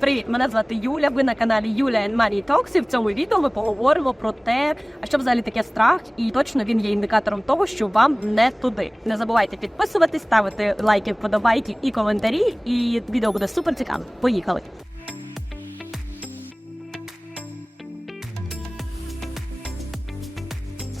Привіт, мене звати Юля. Ви на каналі Юля and Money Talks. І в цьому відео ми поговоримо про те, а що взагалі таке страх, і точно він є індикатором того, що вам не туди. Не забувайте підписуватись, ставити лайки, вподобайки і коментарі. І відео буде супер цікаве. Поїхали!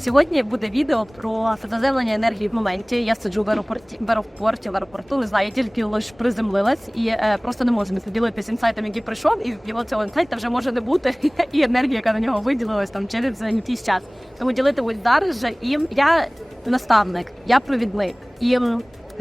Сьогодні буде відео про заземлення енергії в моменті. Я сиджу в аеропорті в аеропорті, в аеропорту, не знаю, я тільки лише приземлилась і е, просто не можу не поділитися інсайтом, який прийшов, і його цього інсайта вже може не бути, і енергія, яка на нього виділилась там через якийсь час. Тому ділитимусь зараз же. І я наставник, я провідник. І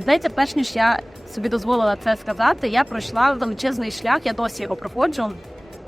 знаєте, перш ніж я собі дозволила це сказати, я пройшла величезний шлях, я досі його проходжу.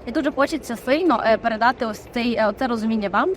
І дуже хочеться сильно е, передати ось цей е, оце розуміння вам.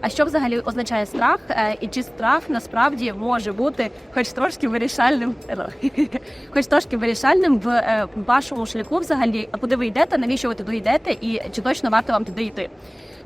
А що взагалі означає страх? Е, І чи страх насправді може бути хоч трошки вирішальним, хоч трошки вирішальним в е, вашому шляху, взагалі, куди ви йдете, навіщо ви туди йдете, і чи точно варто вам туди йти?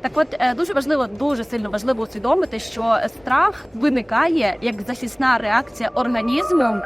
Так, от е, дуже важливо, дуже сильно важливо усвідомити, що страх виникає як захисна реакція організму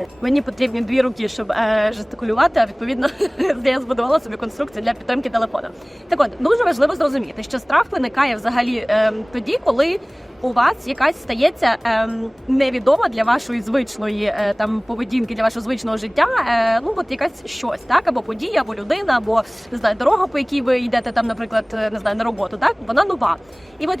Мені потрібні дві руки, щоб е, жестикулювати, а відповідно я збудувала собі конструкцію для підтримки телефона. Так от дуже важливо зрозуміти, що страх виникає взагалі е, тоді, коли у вас якась стається е, невідома для вашої звичної е, там поведінки, для вашого звичного життя. Е, ну от якась щось, так або подія, або людина, або не знаю, дорога, по якій ви йдете там, наприклад, е, не знаю, на роботу. Так вона нова. І от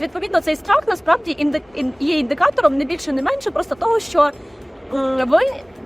відповідно цей страх насправді інди- ін- є індикатором не більше, не менше, просто того, що ви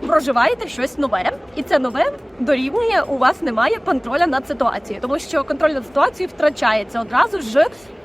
проживаєте щось нове, і це нове дорівнює. У вас немає контроля над ситуацією, тому що контроль над ситуацією втрачається одразу ж,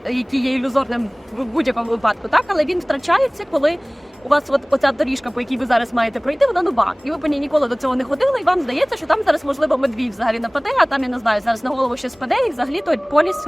який є ілюзорним в будь-якому випадку, так але він втрачається, коли. У вас от оця доріжка, по якій ви зараз маєте пройти, вона нова, і ви по ній ніколи до цього не ходили. І вам здається, що там зараз можливо медвій взагалі нападе, а там я не знаю, зараз на голову щось спаде, і взагалі то поліс.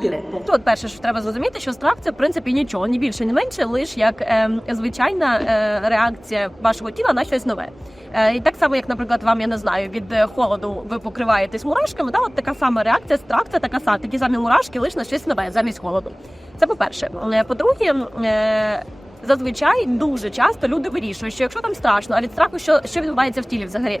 Тут перше, що треба зрозуміти, що страх це в принципі нічого, ні більше, ні менше, лише як е, звичайна е, реакція вашого тіла на щось нове. Е, і так само, як, наприклад, вам я не знаю, від е, холоду ви покриваєтесь мурашками, да, от така сама реакція, страх це така сама, такі самі мурашки, лише на щось нове замість холоду. Це по-перше. Е, По-друге, е, Зазвичай дуже часто люди вирішують, що якщо там страшно, а від страху що, що відбувається в тілі взагалі?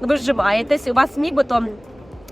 Ви зжимаєтесь, у вас нібито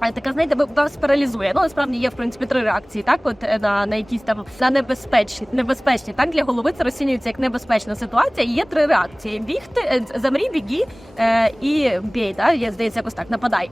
а така, знаєте, вас паралізує. Ну насправді є в принципі три реакції. Так, от е, на, на якісь там на небезпечні, небезпечні. Так для голови це розцінюється як небезпечна ситуація. І є три реакції: бігти, е, замрій, біги е, і бій. Так, я здається, якось так нападай.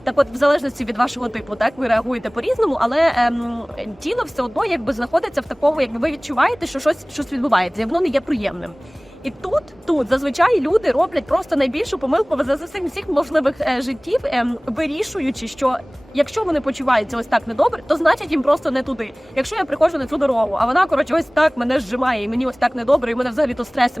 Так, от, в залежності від вашого типу, так ви реагуєте по-різному, але ем, тіло все одно якби знаходиться в такому, якби ви відчуваєте, що щось щось відбувається, і воно не є приємним. І тут, тут зазвичай люди роблять просто найбільшу помилку за всіх всіх можливих е, життів, ем, вирішуючи, що якщо вони почуваються ось так недобре, то значить їм просто не туди. Якщо я приходжу на цю дорогу, а вона коротше ось так мене зжимає, і мені ось так недобре, і мене взагалі то стрес, і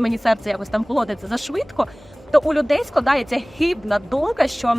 мені серце якось там колотиться за швидко, то у людей складається хибна думка, що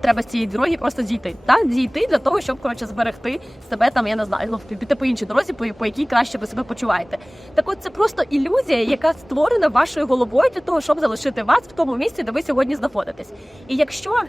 треба з цієї дороги просто зійти. Так, зійти для того, щоб коротше зберегти себе там, я не знаю, ну піти по іншій дорозі, по, по якій краще ви себе почуваєте. Так, от це просто ілюзія, яка створена вашою головою для того, щоб залишити вас в тому місці, де ви сьогодні знаходитесь. І якщо м,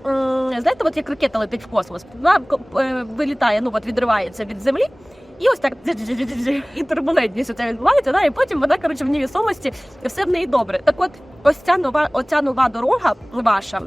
знаєте, от як ракета летить в космос, вона е, вилітає, ну от відривається від землі. І ось так і турбулентність оця відбувається, да, і потім вона коротше в невісомості все в неї добре. Так, от ось ця нова, оця нова дорога ваша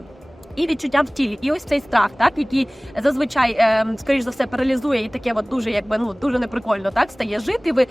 і відчуття в тілі, і ось цей страх, так який зазвичай, е, скоріш за все, паралізує і таке, от дуже якби ну дуже неприкольно, так стає жити. Ви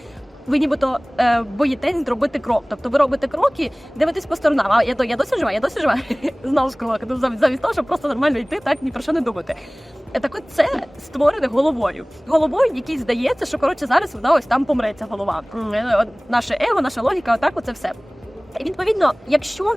ви нібито е, боїтесь зробити крок. Тобто ви робите кроки, дивитесь по сторонам. А я то я досі жива, я досі жива. Знову ж крок. Ну, замість замість того, щоб просто нормально йти, так ні про що не думати. Е, Так от це створене головою. Головою, якій здається, що коротше зараз вона ось там помреться голова. Е, Наше его, наша логіка, отак оце все. І відповідно, якщо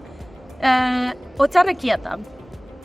е, оця ракета.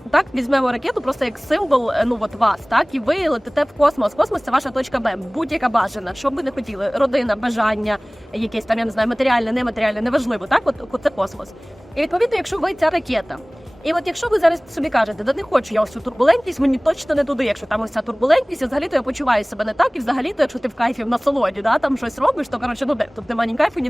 Так, візьмемо ракету просто як символ е, ну от вас, так і ви летите в космос. Космос це ваша точка Б, будь-яка бажана. Що б ви не хотіли, родина, бажання, якесь там я не знаю, матеріальне, нематеріальне, неважливо. Так, от, це космос. І відповідно, якщо ви ця ракета. І от якщо ви зараз собі кажете, да не хочу я ось цю турбулентність, мені точно не туди, якщо там ось ця турбулентність, і взагалі то я почуваю себе не так, і взагалі то, якщо ти в кайфі в насолоді, да, там щось робиш, то коротше, ну де тут немає ні кайфу, ні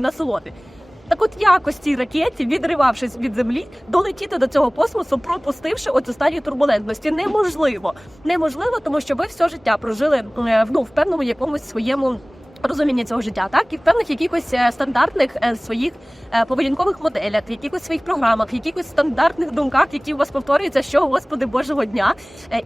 насолоди. Так от якось цій ракеті, відривавшись від землі, долетіти до цього космосу, пропустивши оцю стадію турбулентності, неможливо. Неможливо, тому що ви все життя прожили е, ну, в певному якомусь своєму розуміння цього життя, так і в певних якихось е, стандартних е, своїх поведінкових моделях, якихось своїх програмах, якихось стандартних думках, які у вас повторюються, що господи божого дня.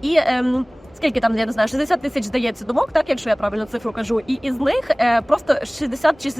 І ем, скільки там я не знаю, 60 тисяч здається думок, так якщо я правильно цифру кажу, і із них е, просто 60 чи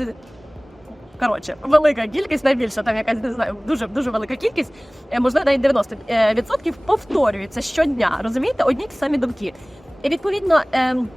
Коротше, велика кількість, найбільша там якась не знаю, дуже дуже велика кількість, е, можливо, навіть 90% е, повторюється щодня. Розумієте, одні ті самі думки. І відповідно. ем,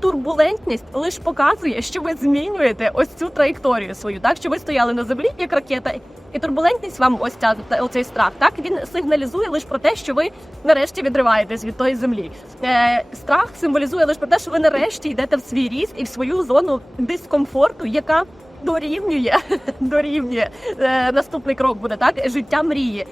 Турбулентність лише показує, що ви змінюєте ось цю траєкторію свою, так що ви стояли на землі як ракета, і турбулентність вам ось ця оцей страх. Так він сигналізує лише про те, що ви нарешті відриваєтесь від тої землі. Е, страх символізує лише про те, що ви нарешті йдете в свій ріст і в свою зону дискомфорту, яка дорівнює дорівнює е, наступний крок буде так життя мрії.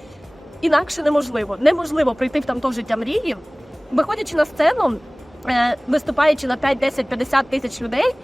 Інакше неможливо. Неможливо прийти в там то життя мрії, виходячи на сцену, е, виступаючи на 5, 10, 50 тисяч людей.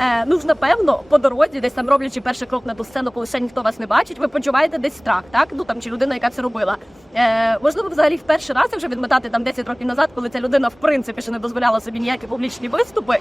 Е, ну ж напевно, по дорозі, десь там роблячи перший крок на ту сцену, коли ще ніхто вас не бачить, ви почуваєте десь страх, так? Ну там чи людина, яка це робила. Е, можливо, взагалі в перший раз, якщо відмотати там 10 років назад, коли ця людина в принципі ще не дозволяла собі ніякі публічні виступи,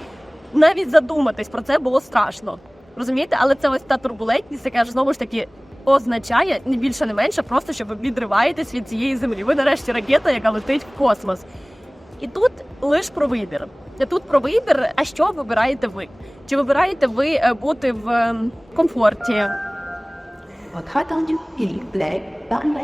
навіть задуматись про це було страшно. Розумієте, але це ось та турбулентність, яка ж знову ж таки означає не більше, не менше, просто що ви відриваєтесь від цієї землі. Ви нарешті ракета, яка летить в космос. І тут лише про вибір. Тут про вибір, а що вибираєте ви? Чи вибираєте ви е, бути в ем, комфорті? Il plaît, parlez.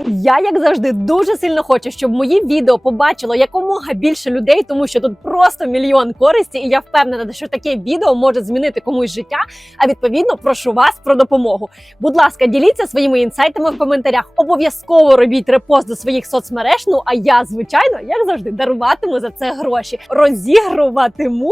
Я, як завжди, дуже сильно хочу, щоб мої відео побачило якомога більше людей, тому що тут просто мільйон користі, і я впевнена, що таке відео може змінити комусь життя. А відповідно, прошу вас про допомогу. Будь ласка, діліться своїми інсайтами в коментарях. Обов'язково робіть репост до своїх соцмереж. Ну а я, звичайно, як завжди, даруватиму за це гроші. Розігруватиму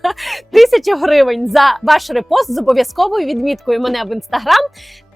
тисячу гривень за ваш репост з обов'язковою відміткою мене в інстаграм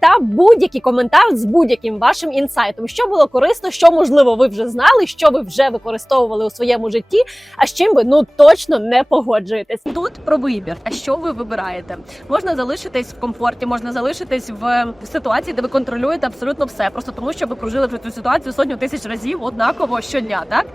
та будь-який коментар з будь-яким вашим інсайтом, що було корисно, що можливо ви вже знали, що ви вже використовували у своєму житті, а з чим ви ну точно не погоджуєтесь. Тут про вибір. А що ви вибираєте? Можна залишитись в комфорті, можна залишитись в ситуації, де ви контролюєте абсолютно все, просто тому що ви прожили вже цю ситуацію сотню тисяч разів однаково щодня, так?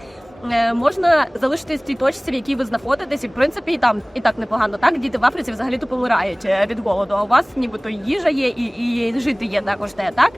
Е, можна залишитись в тій точці, в якій ви знаходитесь, і в принципі і там і так непогано. Так діти в Африці взагалі то помирають е, від голоду. А у вас нібито їжа є і, і жити є також те, так?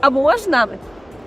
А можна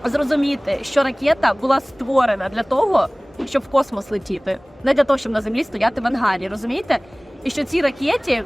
зрозуміти, що ракета була створена для того, щоб в космос летіти, не для того, щоб на землі стояти в ангарі, розумієте? І що цій ракеті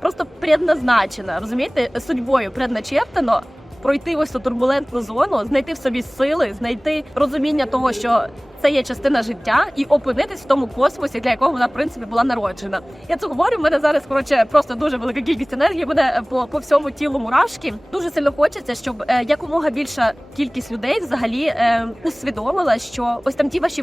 просто предназначена, розумієте, судьбою предначертано пройти ось цю турбулентну зону, знайти в собі сили, знайти розуміння того, що це є частина життя, і опинитись в тому космосі, для якого вона в принципі була народжена. Я це говорю. в мене зараз коротше просто дуже велика кількість енергії буде е, по, по всьому тілу мурашки. Дуже сильно хочеться, щоб е, якомога більша кількість людей взагалі е, усвідомила, що ось там ті ваші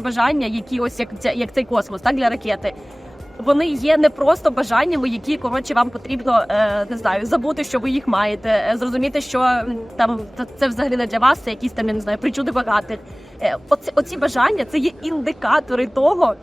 бажання, які ось як як цей космос, так для ракети. Вони є не просто бажаннями, які коротше вам потрібно е, не знаю, забути, що ви їх маєте, е, зрозуміти, що там та- це взагалі не для вас, це якісь там я не знаю, причуди багатих. Е, оці, оці бажання це є індикатори того.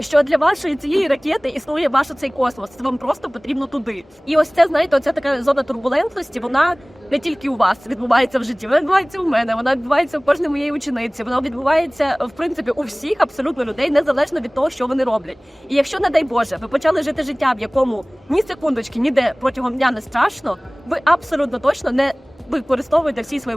Що для вашої цієї ракети існує ваш цей космос, це вам просто потрібно туди. І ось це знаєте, оця така зона турбулентності. Вона не тільки у вас відбувається в житті, вона відбувається у мене, вона відбувається у кожної моєї учениці. Вона відбувається в принципі у всіх абсолютно людей, незалежно від того, що вони роблять. І якщо, не дай Боже, ви почали жити життя, в якому ні секундочки, ніде протягом дня не страшно, ви абсолютно точно не використовуєте всі свій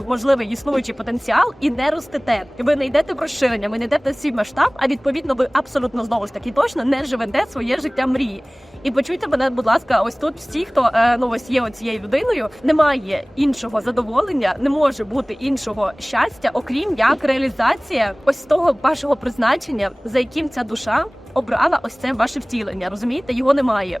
можливий існуючий потенціал і не ростете. Ви не йдете в розширення, ви не йдете в свій масштаб, а відповідно ви абсолютно знову ж таки точно не живете своє життя мрії. І почуйте мене, будь ласка, ось тут всі, хто е, ну ось є оцією людиною, немає іншого задоволення, не може бути іншого щастя, окрім як реалізація ось того вашого призначення, за яким ця душа обрала ось це ваше втілення. Розумієте, його немає.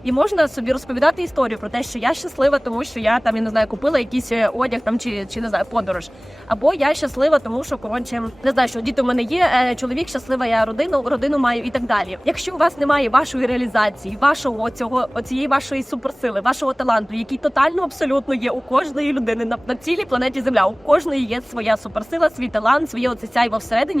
І можна собі розповідати історію про те, що я щаслива, тому що я там я не знаю, купила якийсь е, одяг там чи, чи не знаю, подорож. Або я щаслива, тому що коротше не знаю, що діти в мене є, е, чоловік щаслива, я родину, родину маю і так далі. Якщо у вас немає вашої реалізації, вашого цього оцієї вашої суперсили, вашого таланту, який тотально абсолютно є у кожної людини на, на цілій планеті Земля, у кожної є своя суперсила, свій талант, своє оце сяйво всередині,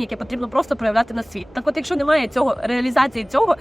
яке потрібно просто проявляти на світ. Так, от, якщо немає цього реалізації цього.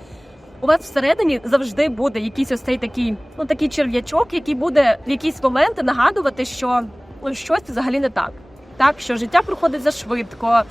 У вас всередині завжди буде якийсь ось цей такий, ну такий черв'ячок, який буде в якісь моменти нагадувати, що ну щось взагалі не так. Так, що життя проходить зашвидко,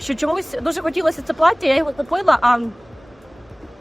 що чомусь дуже хотілося це плаття, я його купила, а,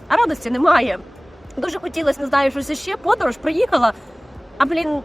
а радості немає. Дуже хотілося, не знаю, щось ще, подорож, приїхала, а блін.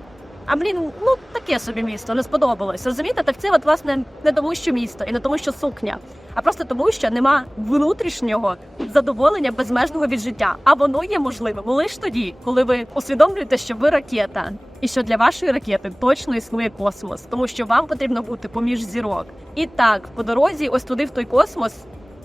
А блін, ну таке собі місто не сподобалось. Розумієте, так це от власне не тому, що місто і не тому, що сукня, а просто тому, що нема внутрішнього задоволення безмежного від життя. А воно є можливим лише тоді, коли ви усвідомлюєте, що ви ракета, і що для вашої ракети точно існує космос, тому що вам потрібно бути поміж зірок. І так, по дорозі, ось туди в той космос,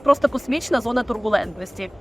просто космічна зона турбулентності.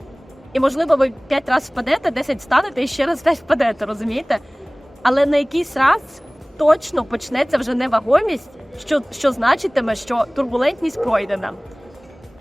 І можливо, ви п'ять разів впадете, 10 станете і ще раз п'ять впадете, розумієте? Але на якийсь раз точно почнеться вже невагомість, що, що значитиме, що турбулентність пройдена.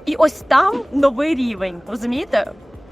І ось там новий рівень, розумієте?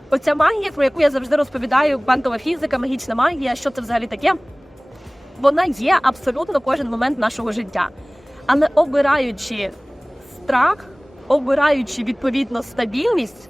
Оця магія, про яку я завжди розповідаю, квантова фізика, магічна магія, що це взагалі таке? Вона є абсолютно кожен момент нашого життя. Але обираючи страх, обираючи відповідно стабільність,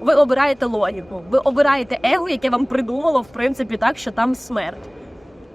ви обираєте логіку, ви обираєте его, яке вам придумало, в принципі, так, що там смерть.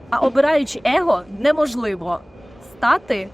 А обираючи его, неможливо стати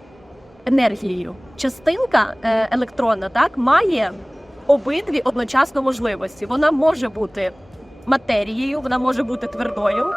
енергією. Частинка е, електронна так має обидві одночасно можливості. Вона може бути матерією, вона може бути твердою.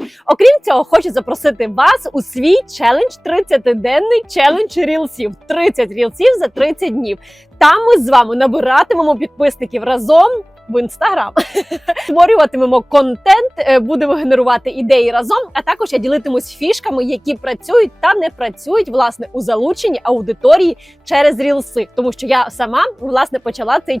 Окрім цього, хочу запросити вас у свій челендж 30-денний челендж рілсів. 30 рілсів за 30 днів. Там ми з вами набиратимемо підписників разом. В інстаграм створюватимемо контент, е, будемо генерувати ідеї разом. А також я ділитимусь фішками, які працюють та не працюють власне у залученні аудиторії через рілси, тому що я сама власне почала цей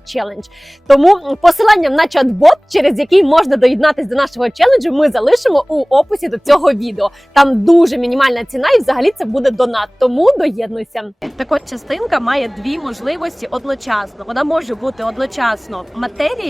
челендж. Тому посилання на чат-бот, через який можна доєднатися до нашого челенджу, ми залишимо у описі до цього відео. Там дуже мінімальна ціна, і взагалі це буде донат. Тому доєднуйся. Так от частинка має дві можливості одночасно. Вона може бути одночасно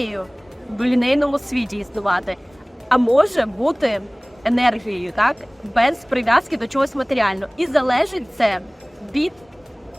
матерією в лінейному світі існувати, а може бути енергією, так без прив'язки до чогось матеріального. І залежить це від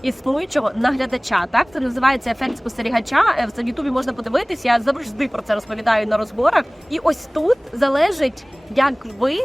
існуючого наглядача. Так це називається ефект спостерігача. Е, В Ютубі можна подивитись. Я завжди про це розповідаю на розборах. І ось тут залежить, як ви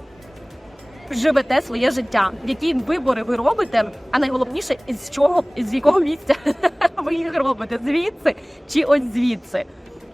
живете своє життя, які вибори ви робите, а найголовніше, із чого, з якого місця ви їх робите, звідси чи ось звідси.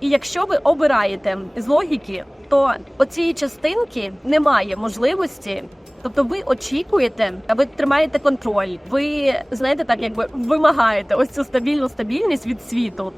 І якщо ви обираєте з логіки, то оцієї частинки немає можливості. Тобто ви очікуєте, а ви тримаєте контроль. Ви знаєте, так якби вимагаєте ось цю стабільну стабільність від світу.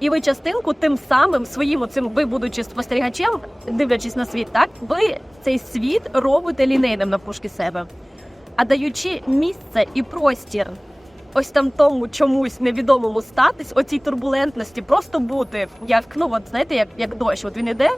І ви частинку тим самим своїм оцим, ви будучи спостерігачем, дивлячись на світ, так ви цей світ робите лінейним навпушки себе, а даючи місце і простір. Ось там тому чомусь невідомому статись, оцій турбулентності, просто бути як ну от знаєте, як, як дощ. От він іде,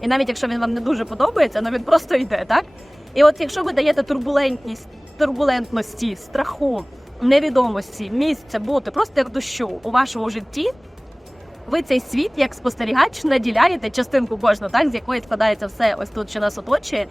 і навіть якщо він вам не дуже подобається, ну він просто йде, так? І от якщо ви даєте турбулентність, турбулентності, страху, невідомості, місце бути просто як дощу у вашому житті, ви цей світ як спостерігач наділяєте частинку кожну, так з якої складається все ось тут, що нас оточує.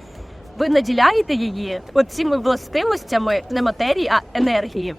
Ви наділяєте її оціми властивостями не матерії, а енергії.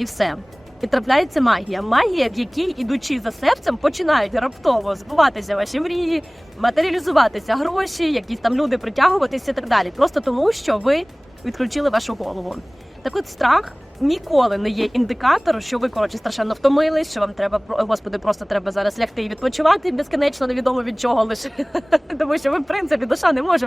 І все. І трапляється магія. Магія, в якій, ідучи за серцем, починають раптово збуватися ваші мрії, матеріалізуватися гроші, якісь там люди притягуватися і так далі. Просто тому, що ви відключили вашу голову. Так от страх ніколи не є індикатор, що ви коротше страшенно втомились, що вам треба господи, просто треба зараз лягти і відпочивати безконечно, невідомо від чого лише тому, що ви в принципі душа не може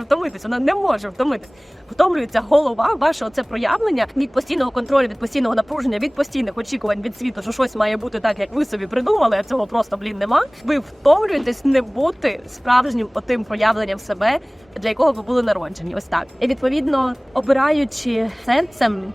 втомитись, вона не може втомитись. Втомлюється голова, ваше оце проявлення від постійного контролю, від постійного напруження, від постійних очікувань від світу, що щось має бути так, як ви собі придумали. А цього просто блін нема. Ви втомлюєтесь не бути справжнім отим проявленням себе, для якого ви були народжені. Ось так. І відповідно обираючи серцем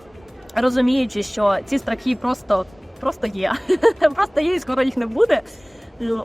розуміючи, що ці страхи просто, просто є, просто є, і скоро їх не буде.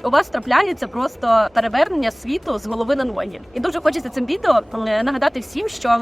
У вас трапляється просто перевернення світу з голови на ноги. І дуже хочеться цим відео е, нагадати всім, що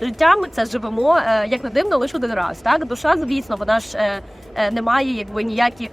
життя ми це живемо е, як не дивно лише один раз. Так, душа, звісно, вона ж е, не має якби ніяких.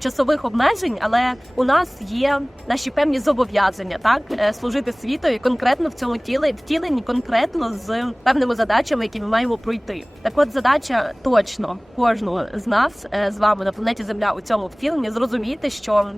Часових обмежень, але у нас є наші певні зобов'язання, так е, служити світові конкретно в цьому тілі, втілені конкретно з певними задачами, які ми маємо пройти. Так, от задача точно кожного з нас е, з вами на планеті Земля у цьому втіленні зрозуміти, що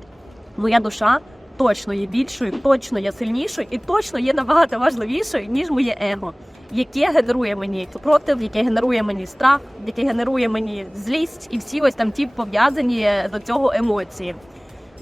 моя душа точно є більшою, точно є сильнішою і точно є набагато важливішою ніж моє его, яке генерує мені супротив, яке генерує мені страх, яке генерує мені злість і всі ось там ті пов'язані до цього емоції.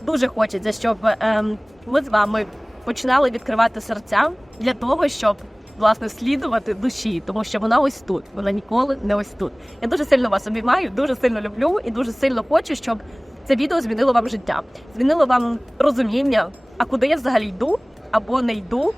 дуже хочеться, щоб ем, ми з вами починали відкривати серця для того, щоб власне слідувати душі, тому що вона ось тут, вона ніколи не ось тут. Я дуже сильно вас обіймаю, дуже сильно люблю і дуже сильно хочу, щоб це відео змінило вам життя, змінило вам розуміння, а куди я взагалі йду або не йду,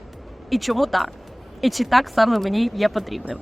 і чому так, і чи так саме мені є потрібним.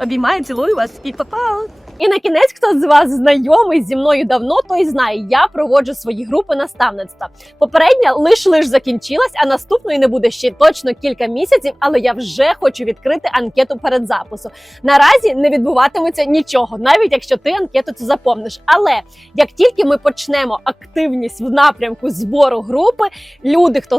Обіймаю, цілую вас і па-па! І на кінець, хто з вас знайомий зі мною давно, той знає, я проводжу свої групи наставництва. Попередня лиш лиш закінчилась, а наступної не буде ще точно кілька місяців. Але я вже хочу відкрити анкету перед запису. Наразі не відбуватиметься нічого, навіть якщо ти анкету цю заповниш. Але як тільки ми почнемо активність в напрямку збору групи, люди, хто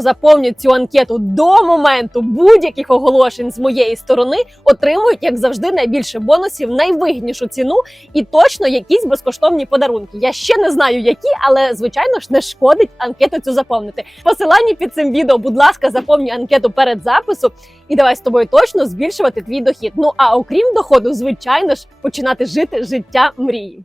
заповнюють цю анкету до моменту будь-яких оголошень з моєї сторони, отримують, як завжди, найбільше бонусів, найвигіднішу ціну і точно якісь безкоштовні подарунки. Я ще не знаю, які, але звичайно ж не шкодить анкету цю заповнити. Посилання під цим відео, будь ласка, заповнюй анкету перед запису, і давай з тобою точно збільшувати твій дохід. Ну а окрім доходу, звичайно ж, починати жити життя мрії.